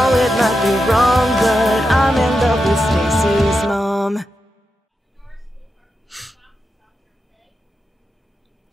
know it might be wrong, but I'm in love with Stacy's mom.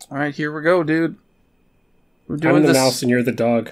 All right, here we go, dude. We're doing I'm the this. mouse and you're the dog.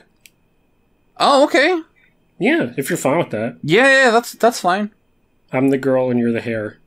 Oh, okay. Yeah, if you're fine with that. Yeah, yeah, that's that's fine. I'm the girl and you're the hair.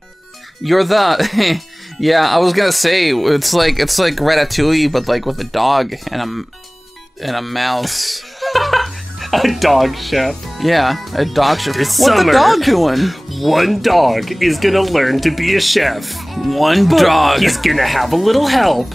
You're the. yeah, I was gonna say it's like it's like Ratatouille, but like with a dog and a and a mouse. A dog chef. Yeah, a dog chef. This What the dog doing? One dog is gonna learn to be a chef. One dog. He's gonna have a little help.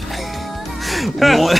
one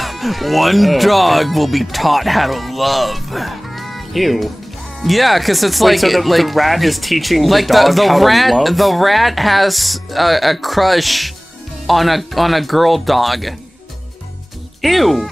one oh. dog will be taught how to love. Ew. Yeah, because it's Wait, like so the, like the rat is teaching like the the dog the how to rat the rat has a, a crush on a on a girl dog. Ew.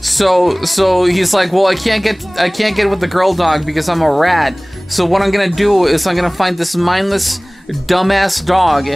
So so he's like, well, I can't get I can't get with the girl dog because I'm a rat. So what I'm gonna do is I'm gonna find this mindless, dumbass dog,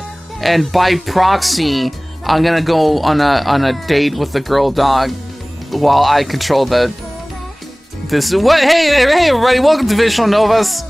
and by proxy, I'm gonna go on a on a date with the girl dog, while I control the. This what? Hey hey everybody! Welcome to Visual Novas.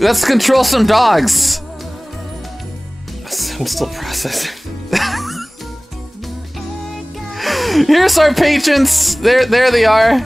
Let's control some dogs. I'm still processing. Here's our patrons. There there they are.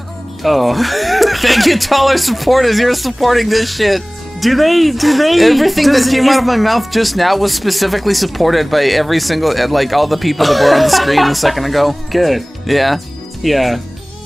Oh. Thank you to all our supporters. You're supporting this shit. do they? Do they? Everything does- that came is- out of my mouth just now was specifically supported by every single, like all the people that were on the screen a second ago. Good. Yeah. Yeah.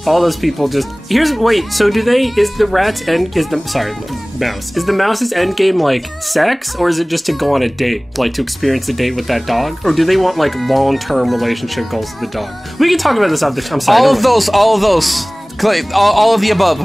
All those people just. Here's wait. So do they? Is the rat's end? Is the sorry mouse? Is the mouse's end game like sex, or is it just to go on a date, like to experience a date with that dog, or do they want like long term relationship goals with the dog? We can talk about this off the. I'm sorry. All of worry. those, all of those, Clay, all, all of the above,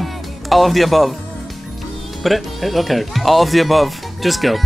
all of the above, But it, it- okay, all of the above. just go.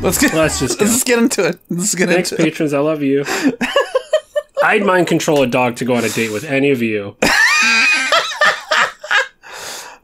Let's get, Let's just go. let's just get into it. Let's get Thanks, into it. Thanks, patrons. I love you. I'd mind control a dog to go on a date with any of you.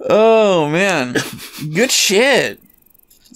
Oh man, good shit.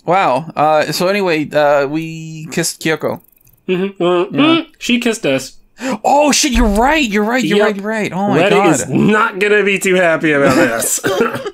Wow. Uh, so anyway, uh, we kissed Kyoko. Uh, mm, she kissed us. Oh shit, you're right. You're right. You're Yep. right. You're right. Oh my Reddit god. is not gonna be too happy about this.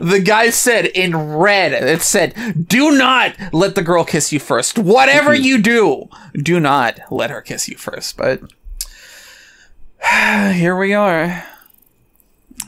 The guy said in red, it said, do not let the girl kiss you first. Whatever you do, do not let her kiss you first. But here we are.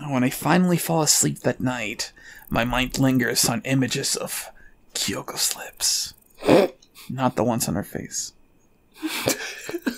When I finally fall asleep that night, my mind lingers on images of Kyoko's lips. Not the ones on her face.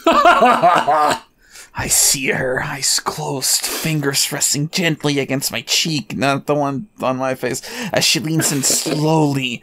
I see her eyes closed, fingers resting gently against my cheek, not the one on my face, as she leans in slowly,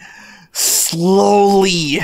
slowly.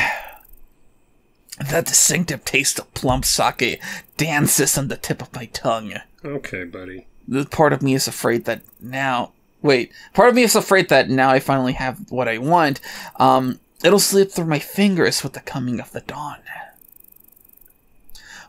That distinctive taste of plum sake dances on the tip of my tongue. okay, buddy. The part of me is afraid that now. Wait, part of me is afraid that now I finally have what I want. Um, it'll slip through my fingers with the coming of the dawn.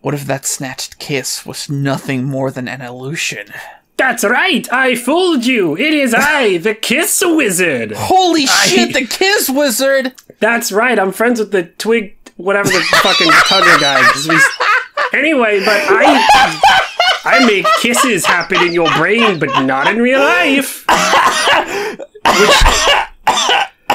What if that snatched kiss was nothing more than an illusion? That's right. I fooled you. It is I, the Kiss Wizard. Holy shit, the kiss wizard! That's right. I'm friends with the twig, whatever the fucking tugger guy Anyway, but I, I make kisses happen in your brain, but not in real life. Which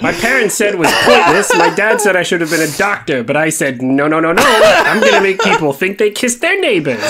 my parents said was pointless. My dad said I should have been a doctor, but I said no, no, no, no. I'm gonna make people think they kissed their neighbors.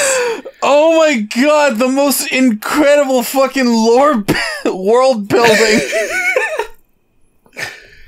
Oh my god, the most incredible fucking lore world building.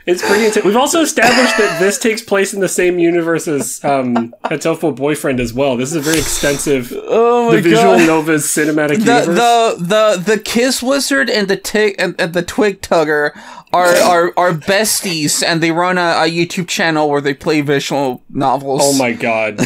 It's pretty intense. We've also established that this takes place in the same universe as um, Hatoful Boyfriend as well. This is a very extensive Oh my the Visual god. Nova's cinematic The, universe. the the the kiss wizard and the tig and, and the twig tugger are, are are besties and they run a, a YouTube channel where they play visual novels. oh my god.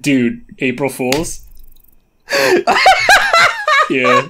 Dude, April Fools? yeah.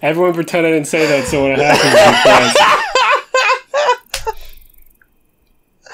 Everyone pretend I didn't say that so when it happens,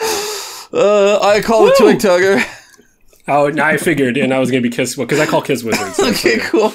it's Uh, I call it twig tugger. Oh, I figured, and I was gonna be Kiss because I call Kiss Wizards. so Okay, cool.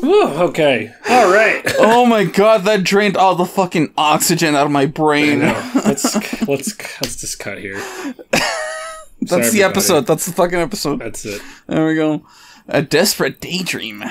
Whew, okay. All right. Oh my god, that drained all the fucking oxygen out of my brain. let's let's let's just cut here. That's Sorry, the everybody. episode. That's the fucking episode. That's it. There we go. A desperate daydream.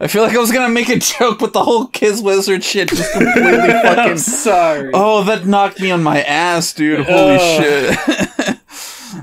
I feel like I was gonna make a joke, but the whole Kiss Wizard shit just completely I'm fucking. sorry. Oh, that knocked me on my ass, dude. Holy Oh. shit.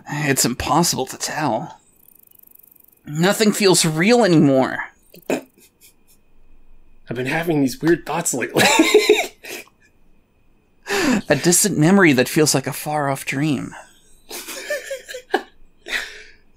it's impossible to tell. Nothing feels real anymore. I've been having these weird thoughts lately. A distant memory that feels like a far off dream.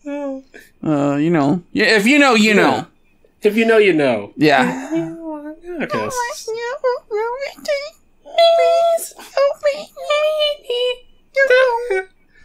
Uh, you know. Yeah, if you know, you know. If you know, you know. Yeah. Okay. that's-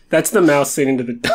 That's the mouse singing to the.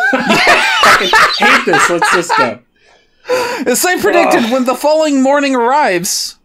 Fucking hate this. Let's just go. As I predicted, when the following morning arrives,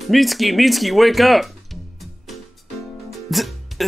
Mitsuki, Mitsuki, wake up!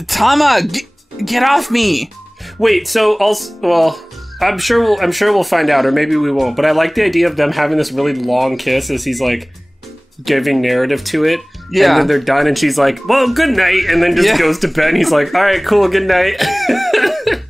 Tama, g- get off me! Wait, so also, well, I'm sure we'll, I'm sure we'll find out, or maybe we won't. But I like the idea of them having this really long kiss as he's like giving narrative to it. Yeah. And then they're done, and she's like, "Well, good night," and then just Yeah. goes to bed. And he's like, "All right, cool, good night."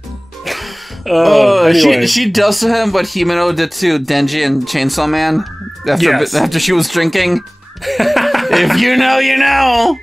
oh, Uh, anyway. she she does to him what Himeno did to Denji and Chainsaw Man after Yes. after she was drinking. if you know, you know.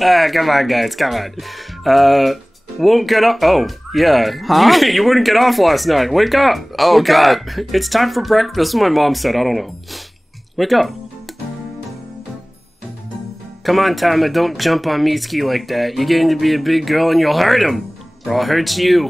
ah, come on, guys, come on. Uh, won't get up. Oh, yeah. Huh? You, you wouldn't get off last night. Wake up. Oh, Wake God. up. It's time for breakfast. This is what my mom said. I don't know. Wake up. Come on, Tama. Don't jump on Mitsuki like that. You're getting to be a big girl and you'll hurt him. Or I'll hurt you.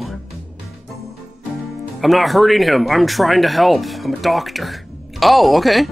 I'm not hurting him. I'm trying to help. I'm a doctor. Oh, okay.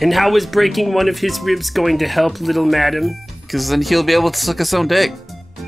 And how is breaking one of his ribs going to help, little madam? Because then he'll be able to suck his own dick.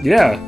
Yeah.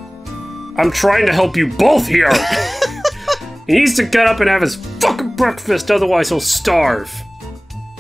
I'm trying to help you both here. he needs to get up and have his fucking breakfast, otherwise he'll starve.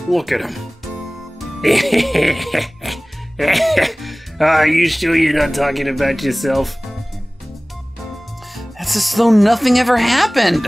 Look at him. Ah, you sure you're not talking about yourself? It's as though nothing ever happened.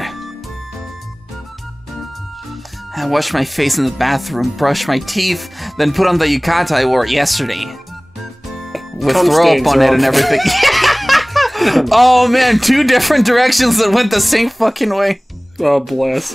I washed my face in the bathroom, brushed my teeth, then put on the yukata I wore yesterday. With throw up on it and everything. oh man, two different directions that went the same fucking way. Oh, bless.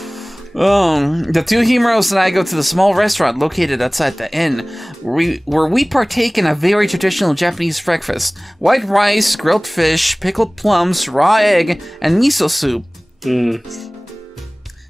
Um, the two Himeros and I go to the small restaurant located outside the inn, where we, where we partake in a very traditional Japanese breakfast: white rice, grilled fish, pickled plums, raw egg, and miso soup.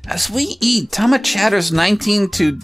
As we eat, Tama chatters 19 to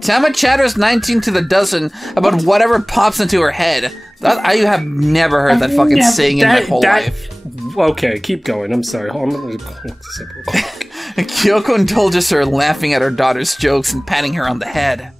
Tama chatters 19 to the dozen about whatever pops into her head. That I have never heard that fucking saying in my whole that- life. Okay, keep going. I'm sorry. Hold on. I'm gonna close this up real quick. Kyoko indulges her, laughing at her daughter's jokes and patting her on the head.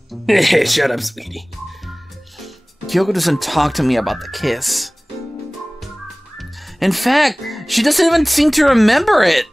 Shut up, sweetie. Kyoko doesn't talk to me about the kiss. In fact, she doesn't even seem to remember it.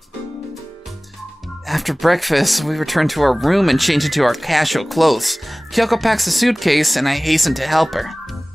After breakfast, we return to our room and change into our casual clothes. Kyoko packs a suitcase, and I hasten to help her.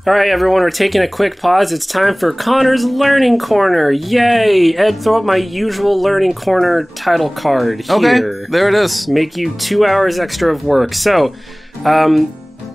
All right, everyone, we're taking a quick pause. It's time for Conor's Learning Corner. Yay! Ed, throw up my usual Learning Corner title card here. Okay, there it is. Make you two hours extra of work. So, um,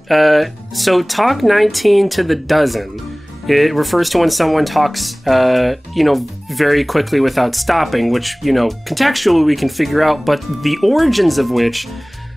uh, so talk 19 to the dozen. It refers to when someone talks, uh, you know, very quickly without stopping, which, you know, contextually we can figure out, but the origins of which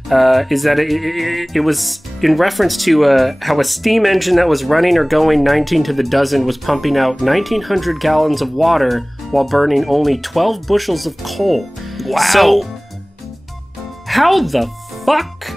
uh, is that it, it, it was in reference to uh, how a steam engine that was running or going 19 to the dozen was pumping out 1900 gallons of water while burning only 12 bushels of coal. Wow. So, how the fuck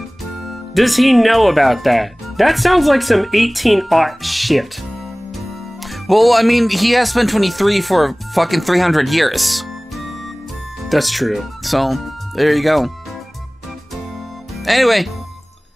does he know about that? That sounds like some 18 aught shit. Well, I mean, he has been 23 for fucking 300 years. That's true. So, there you go. Anyway,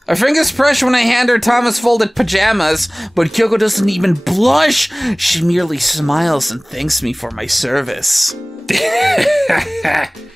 our fingers press when I hand her Tama's folded pajamas, but Kyoko doesn't even blush. She merely smiles and thanks me for my service.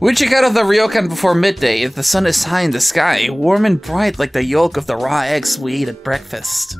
We check out of the ryokan before midday. The sun is high in the sky, warm and bright like the yolk of the raw eggs we ate at breakfast.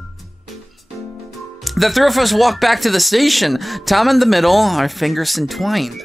The three of us walk back to the station, Tama in the middle, our fingers entwined.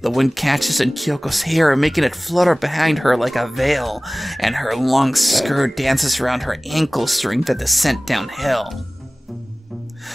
The wind catches in Kyoko's hair, making it flutter behind her like a veil, and her long skirt dances around her ankles during the descent downhill.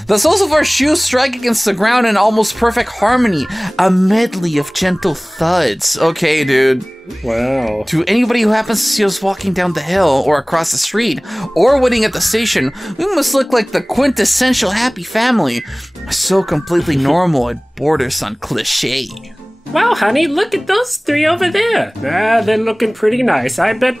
The soles of our shoes strike against the ground in almost perfect harmony, a medley of gentle thuds. Okay, dude. Wow. To anybody who happens to see us walking down the hill or across the street or waiting at the station, we must look like the quintessential happy family. So completely normal it borders on cliche. Wow, honey, look at those three over there. Ah, they're looking pretty nice. I bet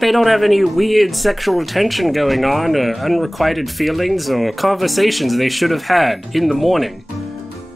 they don't have any weird sexual tension going on, or unrequited feelings, or conversations they should have had in the morning.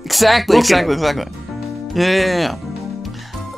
Exactly, Look exactly, exactly. Yeah, yeah, yeah.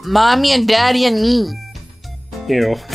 Mommy and daddy and me. You know.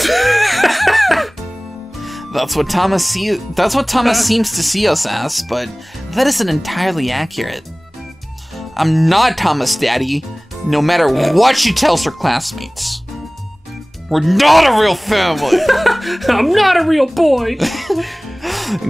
That's what Thomas see. That's what Thomas seems to see us as, but that isn't entirely accurate. I'm not Tama's daddy, no matter what she tells her classmates. We're not a real family. I'm not a real boy.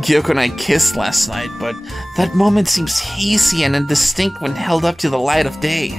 Kyoko and I kissed last night, but that moment seems hazy and indistinct when held up to the light of day.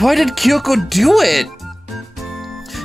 Why did Kyoko do it?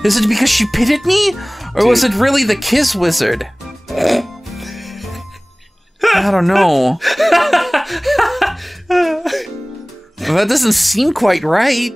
Is it because she pitied me? Or was it really the kiss wizard? I don't know. that doesn't seem quite right.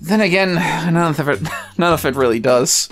Then again, none of it, none of it really does.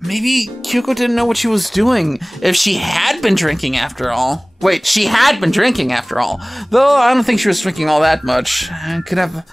Maybe Kyoko didn't know what she was doing if she had been drinking after all. Wait, she had been drinking after all. Though I don't think she was drinking all that much. It could have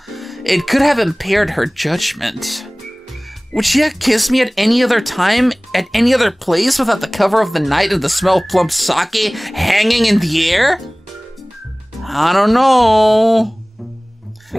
it could have impaired her judgment. Would she have kissed me at any other time, at any other place without the cover of the night and the smell of plump sake hanging in the air? I don't know.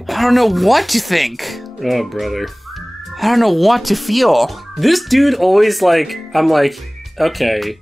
I don't know what to think. oh, brother. I don't know what to feel. This dude always like, I'm like, okay,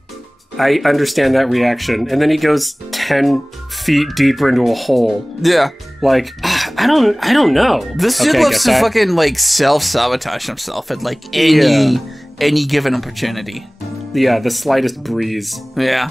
I understand that reaction. And then he goes 10 feet deeper into a hole. Yeah. Like, ah, I don't, I don't know. This dude Okay, loves to fucking like self sabotage himself at like any Yeah. any given opportunity. Yeah, the slightest breeze. Yeah.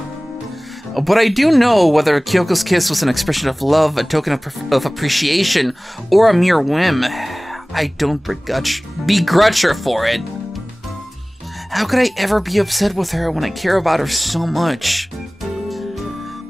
But I do know whether Kyoko's kiss was an expression of love, a token of, of appreciation, or a mere whim. I don't begrudge, begrudge her for it. How could I ever be upset with her when I care about her so much?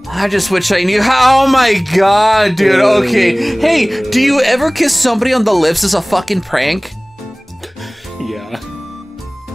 I just wish I knew. Oh my god, dude. Okay. Hey, do you ever kiss somebody on the lips as a fucking prank? Yeah.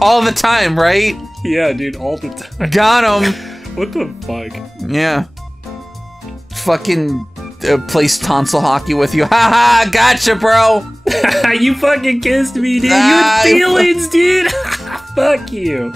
All the time, right? Yeah, dude, all the time. Got him. What the fuck? Yeah. Fucking uh, plays tonsil hockey with you. Ha ha! Gotcha, bro. you fucking kissed me, dude. Ah, you had feelings, dude. fuck you.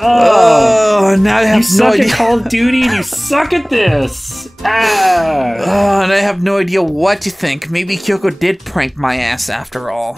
Oh, now I have You no suck at. Call of Duty and you suck at this. Ah. Oh, and I have no idea what to think. Maybe Kyoko did prank my ass after all.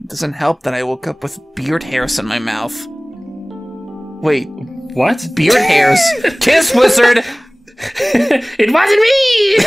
It doesn't help that I woke up with beard hairs in my mouth. Wait, What? beard hairs? Kiss wizard! It wasn't me.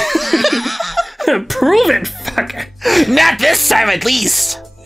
Prove it, fucker. Not this time, at least!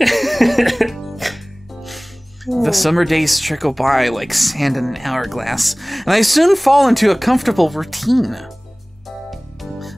the summer days trickle by like sand in an hourglass, and I soon fall into a comfortable routine.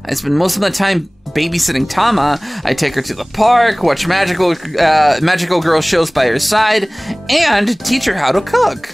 I spend most of the time babysitting Tama. I take her to the park, watch magical uh, magical girl shows by her side, and teach her how to cook.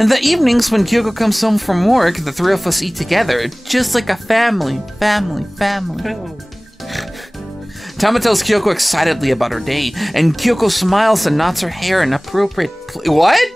In the evenings when Kyoko comes home from work, the three of us eat together, just like a family, family, family. Tama tells Kyoko excitedly about her day, and Kyoko smiles and nods her hair in appropriate what?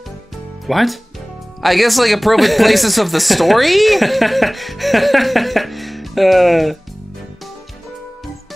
What? I guess like appropriate places of the story. Uh,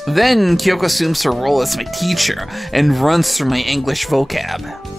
then Kyoko assumes her role as my teacher and runs through my English vocab.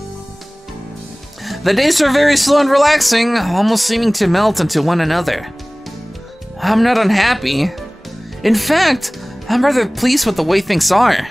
The days are very slow and relaxing, almost seeming to melt into one another. I'm not unhappy. In fact, I'm rather pleased with the way things are.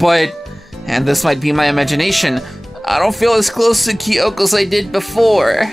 But, and this might be my imagination, I don't feel as close to Kyoko as I did before.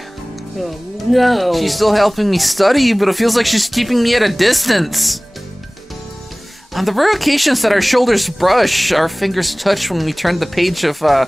no. She's still helping me study, but it feels like she's keeping me at a distance. On the rare occasions that our shoulders brush, our fingers touch when we turn the page of, uh,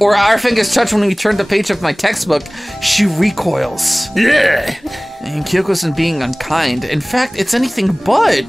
or our fingers touch when we turn the page of my textbook, she recoils. yeah. And Kyoko isn't being unkind. In fact, it's anything but.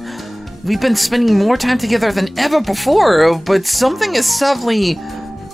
We've been spending more time together than ever before, but something is subtly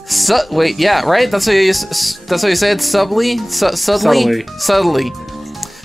Su- wait, yeah, right. That's what you, that's what you said. Subtly, Su- subtly, subtly.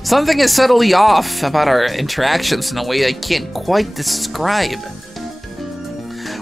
Something is subtly off about our interactions in a way I can't quite describe.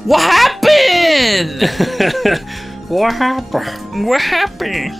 What happened? What happened? what happened?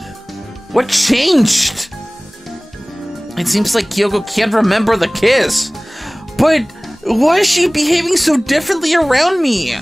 What changed? It seems like Kyoko can't remember the kiss. But why is she behaving so differently around me?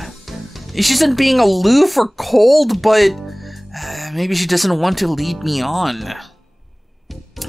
She isn't being aloof or cold, but uh, maybe she doesn't want to lead me on.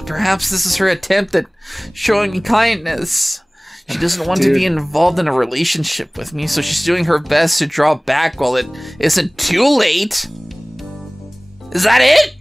Perhaps this is her attempt at showing me kindness. She doesn't want to be involved in a relationship with me, so she's doing her best to draw back while it isn't too late. Is that it?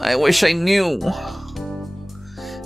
I wish I knew.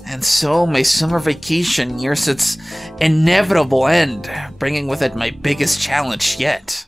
And so my summer vacation nears its inevitable end, bringing with it my biggest challenge yet.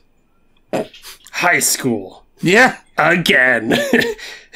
High school. Yeah. Again.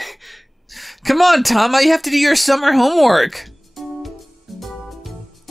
Come on, Tama, you have to do your summer homework.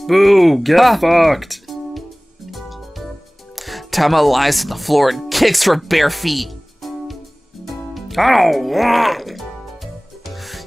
Boo, get Ah. fucked. Tama lies on the floor and kicks her bare feet. I don't want.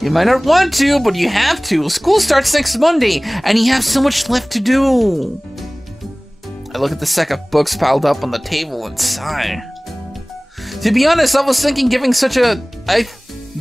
You might not want to, but you have to. School starts next Monday, and you have so much left to do. I look at the stack of books piled up on the table and sigh. To be honest, I was thinking giving such a I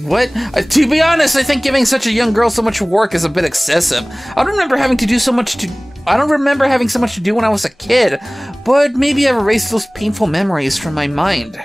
what? Uh, to be honest, I think giving such a young girl so much work is a bit excessive. I don't remember having to do so much to I don't remember having so much to do when I was a kid, but maybe I've erased those painful memories from my mind.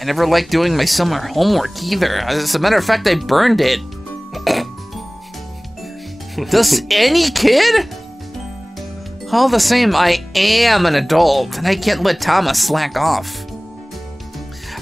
I never liked doing my summer homework either. As a matter of fact, I burned it. Does any kid? All the same, I am an adult, and I can't let Tama slack off.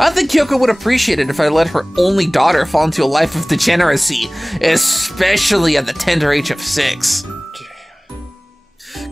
I think Kyoko would appreciate it if I let her only daughter fall into a life of degeneracy, especially at the tender age of six.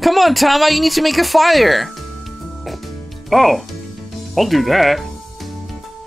Come on, Tama, you need to make a fire. Oh, I'll do that.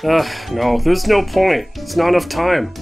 Ugh, no, there's no point. It's not enough time.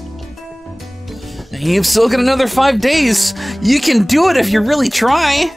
You've still got another five days. You can do it if you really try.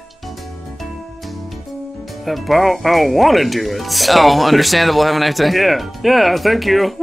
I don't, I don't want to do it. Oh, so. Oh, understandable. Have a nice day. Yeah, yeah, thank you.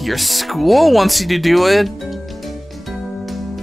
Your school wants you to do it.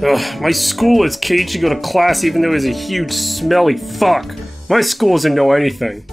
Ugh, my school is caged to go to class even though he's a huge smelly fuck. My school doesn't know anything.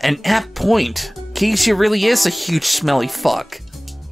And at point, Keisha really is a huge smelly fuck.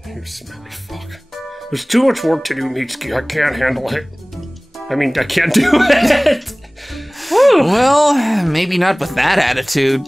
You smelly fuck. There's too much work to do, Mitsuki. I can't handle it. I mean, I can't do it. Well, maybe not with that attitude.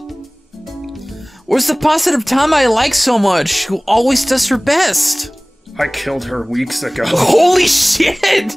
Where's the positive Tama I like so much, who always does her best? I killed her weeks ago. Holy shit!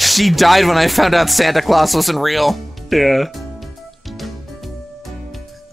She died when I found out Santa Claus wasn't real. yeah.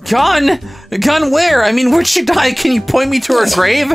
Gone? Gone where? I mean, where'd she die? Can you point me to her grave?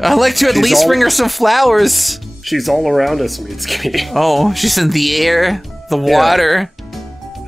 I'd like to at She's least all- bring her some flowers. She's all around us, Mitsuki. Oh, she's in the air, the water.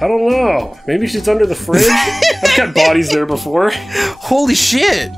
I don't know. Maybe she's under the fridge? I've got bodies there before. Holy shit!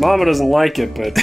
Mama doesn't like it, but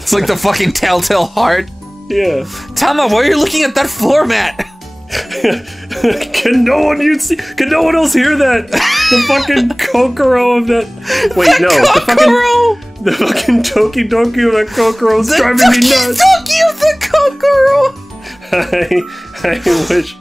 It's like the fucking telltale heart. yeah. Tama, why are you looking at that floor mat? Can no one you see? Can no one else hear that? The fucking Kokoro of that. Wait, no. The fucking Kokoro! the fucking Toki Doki of that Kokoro is The driving me Doki nuts. Doki of the Kokoro! I, I wish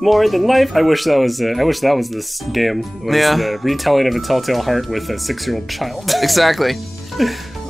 more than life. I wish that was. Uh, I wish that was this game. Was Yeah. the retelling of a Telltale Heart with a six-year-old child. Exactly.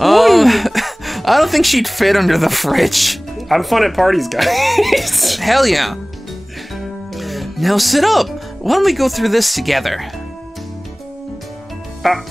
Um, I don't think she'd fit under the fridge. I'm fun at parties, guys. Hell yeah. Now sit up. Why don't we go through this together? Ah,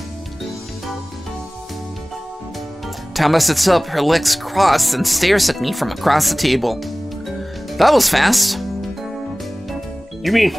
Tama sits up, her legs crossed, and stares at me from across the table. That was fast. you mean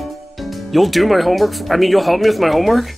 you'll do my homework? For, I mean, you'll help me with my homework?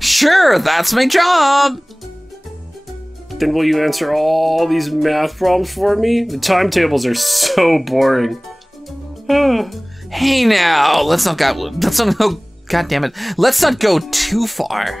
Sure, that's my job. Then will you answer all these math problems for me? The timetables are so boring. Hey now, let's not go. Let's not go. God damn it. Let's not go too far.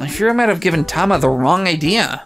I fear I might have given Tama the wrong idea.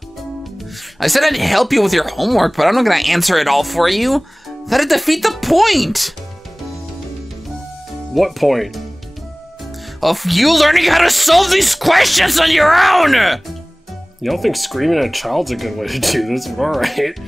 I said I'd help you with your homework, but I'm not gonna answer it all for you. That'd defeat the point. What point? Of you learning how to solve these questions on your own! You don't think screaming at a child's a good way to do this? Alright.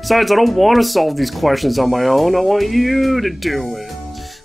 Besides, I don't want to solve these questions on my own. I want you to do it.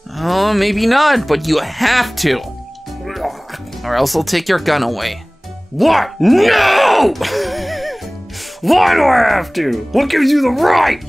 Oh, maybe not, but you have to. Or else I'll take your gun away. What? No! Why do I have to? What gives you the right?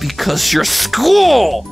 Because you're school!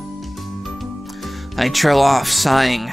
I trail off, sighing.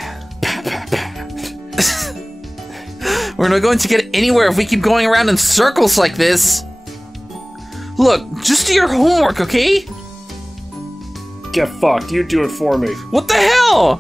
We're not going to get anywhere if we keep going around in circles like this. Look, just do your homework, okay? Get fucked. You do it for me. What the hell?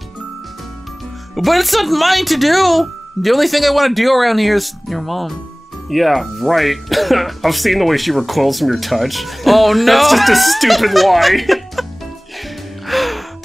But it's not mine to do. The only thing I want to do around here is your mom. Yeah, right. I've seen the way she recoils from your touch. Oh no! That's just a stupid lie.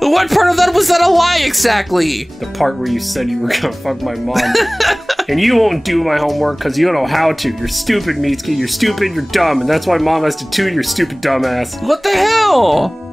what part of that was that a lie exactly? the part where you said you were gonna fuck my mom. and you won't do my homework because you don't know how to. You're stupid, Mitsuki. You're stupid, you're dumb, and that's why mom has to tune your stupid dumbass. What the hell?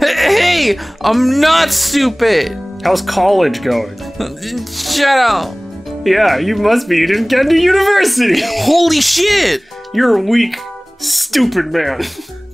Hey, I'm not stupid. How's college going? Shut up. Yeah, you must be. You didn't get into university. Holy shit. You're a weak, stupid man.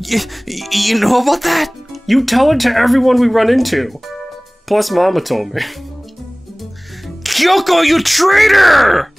Y- y- you know about that? You tell it to everyone we run into. Plus, Mama told me. Kyoko, you traitor!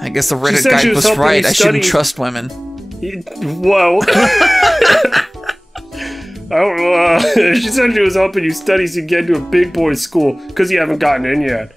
I guess the Reddit guy was was right. I shouldn't trust women. Whoa. Oh, uh, she said she was helping you study so you get into a big boy school because you haven't gotten in yet.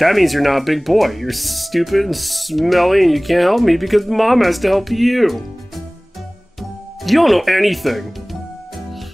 That means you're not a big boy. You're stupid and smelly and you can't help me because mom has to help you. You don't know anything.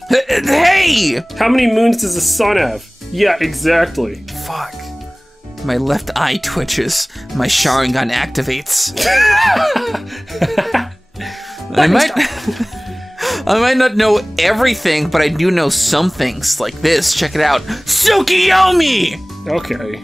Hey! How many moons does the sun have? Yeah, exactly. Fuck. My left eye twitches. My Sharingan activates. I might. I might not know everything, but I do know some things, like this. Check it out. Tsukiyomi! Okay.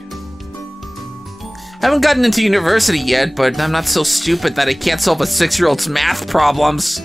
Haven't gotten into university yet, but I'm not so stupid that I can't solve a six year old's math problems.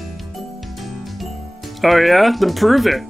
Oh yeah? Then prove it.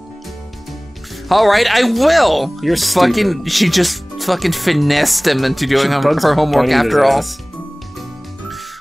Alright, I will! You're Fucking. She just fucking finessed him into doing her, her homework after all. ass.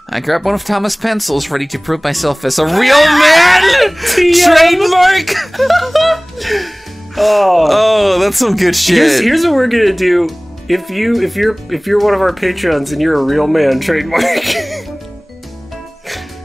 I grabbed one of Tama's pencils, ready to prove myself as a real man! Trademark! Oh. Oh, that's some good shit. Here's, here's what we're gonna do. If you if you're if you're one of our patrons and you're a real man, trademark.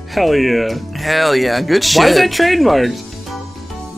Hell yeah. Hell yeah, good shit. Why is that trademarked?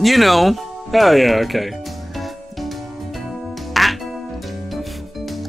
You know, Oh yeah, okay.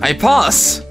I pause.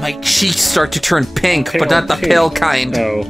My cheeks start to turn pink, Pale but not the pink. pale kind. Oh.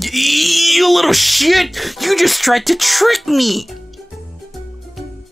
Y- You little shit! You just tried to trick me!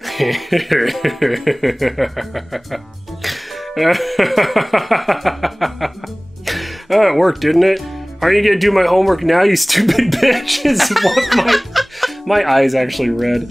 oh, it worked, didn't it? Aren't you gonna do my homework now, you stupid bitch? Is what my my eyes actually red.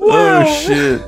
Oh shit.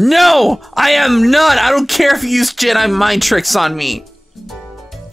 No! I am not! I don't care if you use Jedi mind tricks on me!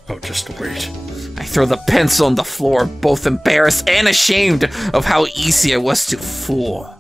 Oh, just wait. I throw the pencil on the floor, both embarrassed and ashamed of how easy I was to fool.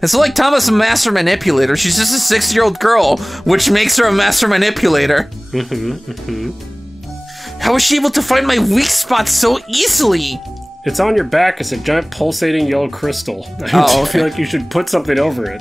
It's like Tama's a master manipulator. She's just a six-year-old girl, which makes her a master manipulator. Mm-hmm, mm-hmm. How was she able to find my weak spot so easily? It's on your back. It's a giant pulsating yellow crystal. I Oh, feel like you should put something over it.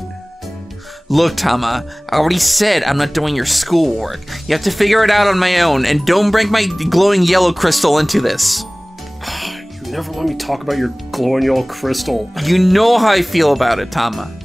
Look, Tama, I already said I'm not doing your schoolwork. You have to figure it out on my own, and don't bring my glowing yellow crystal into this. You never let me talk about your glowing yellow crystal. You know how I feel about it, Tama.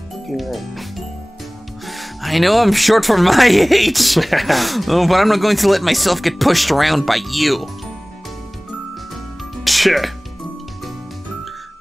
I know I'm short for my age, oh, but I'm not going to let myself get pushed around by you. Cheh.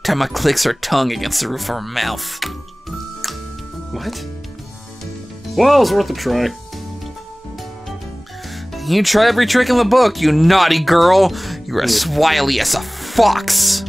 Tama clicks her tongue against the roof of her mouth. What? Well, it's worth a try. You try every trick in the book, you naughty girl. You're as hmm. wily as a fox.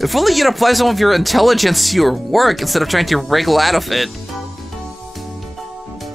If only you'd apply some of your intelligence to your work instead of trying to wriggle out of it.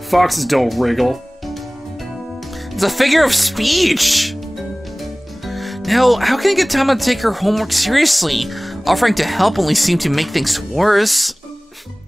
Foxes don't wriggle. It's a figure of speech. Now, how can I get Tama to take her homework seriously? Offering to help only seemed to make things worse.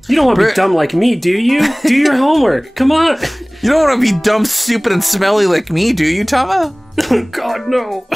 You don't want to be dumb like me, do you? Do your homework. Come on. You don't want to be dumb, stupid, and smelly like me, do you, Tama? Oh, god, no.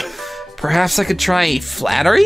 Perhaps I could try flattery?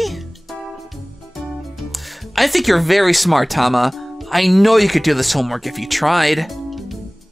I think you're very smart, Tama. I know you could do this homework if you tried.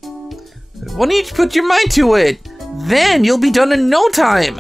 Why don't you put your mind to it? Then you'll be done in no time.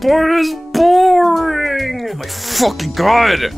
But it's boring. Oh my fucking god.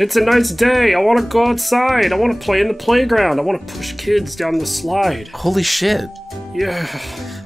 It's a nice day. I want to go outside. I want to play in the playground. I want to push kids down the slide. Holy shit. Yeah.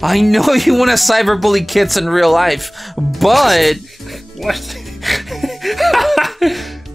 I know you want to cyberbully kids in real life, but What?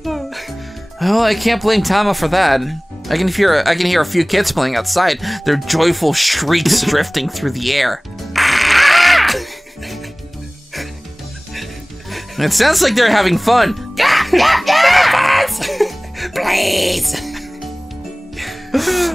oh, I can't blame Tama for that. I can hear I can hear a few kids playing outside. Their joyful shrieks drifting through the air. Ah! It sounds like they're having fun. Please.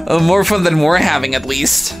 Uh, more fun than we're having, at least.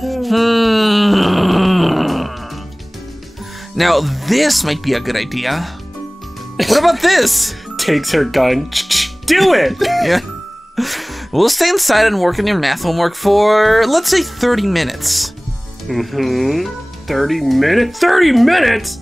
Hmm. Now, this might be a good idea. What about this? Takes her gun. Do it. Yeah. We'll stay inside and work on your math homework for, let's say, 30 minutes. hmm 30 minutes? 30 minutes?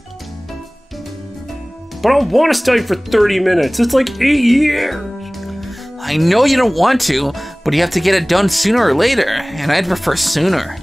But I don't want to study for 30 minutes. It's like eight years. I know you don't want to, but you have to get it done sooner or later, and I'd prefer sooner.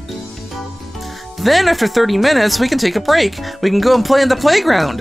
Then, after 30 minutes, we can take a break. We can go and play in the playground.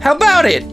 How about it?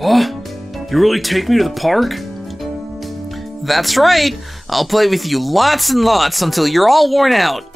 Oh, you really take me to the park? That's right. I'll play with you lots and lots until you're all worn out.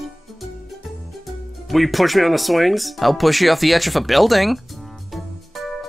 Will you push me on the swings? I'll push you off the edge of a building.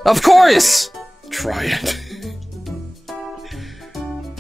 Of course! Try it.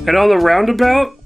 and on the roundabout?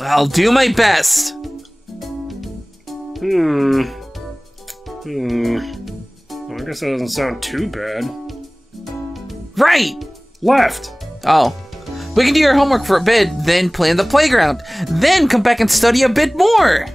I'll do my best. Hmm. Hmm. Well, I guess that doesn't sound too bad. Right! Left. Oh. We can do your homework for a bit, then play in the playground, then come back and study a bit more.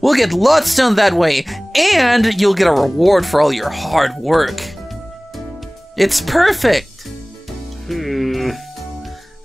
We'll get lots done that way, and you'll get a reward for all your hard work. It's perfect. Hmm.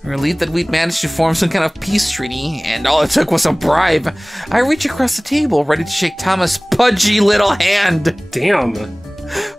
Relieved that we'd managed to form some kind of peace treaty, and all it took was a bribe, I reach across the table, ready to shake Tama's pudgy little hand. Damn.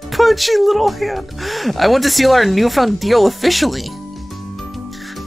Pudgy little hand. I want to seal our newfound deal officially.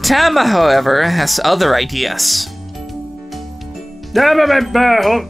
Tama, however, has other ideas.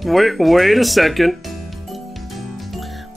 Wait, wait a second.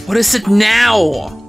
What is it now?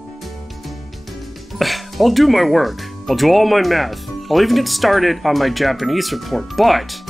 I'll do my work. I'll do all my math. I'll even get started on my Japanese report, but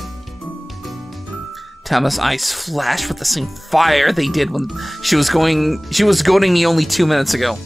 Tama's eyes flash with the same fire they did when she was going she was goading me only two minutes ago.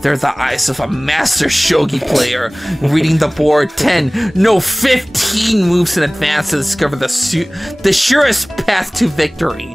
They're the eyes of a master shogi player, reading the board 10, no 15 moves in advance to discover the, su- the surest path to victory.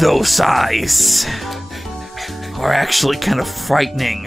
Those eyes are actually kind of frightening.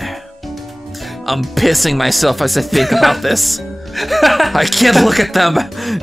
I'm pissing myself as I think about this. I can't look at them,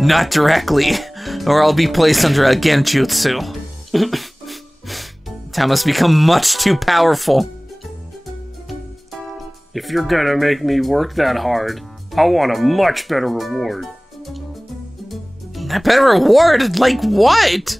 not directly, or I'll be placed under a genjutsu. Tama's become much too powerful. if you're gonna make me work that hard, I want a much better reward. A better reward? Like what?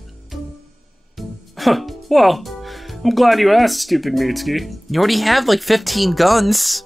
Huh. Well, I'm glad you asked, stupid Mitsuki. You already have like 15 guns.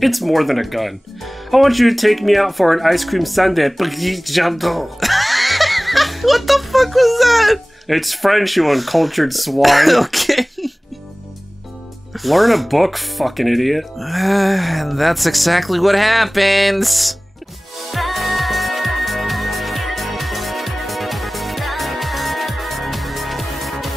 It's more than a gun. I want you to take me out for an ice cream sundae. What the fuck was that? It's French, you uncultured swine. Okay. Learn a book, fucking idiot. and that's exactly what happens.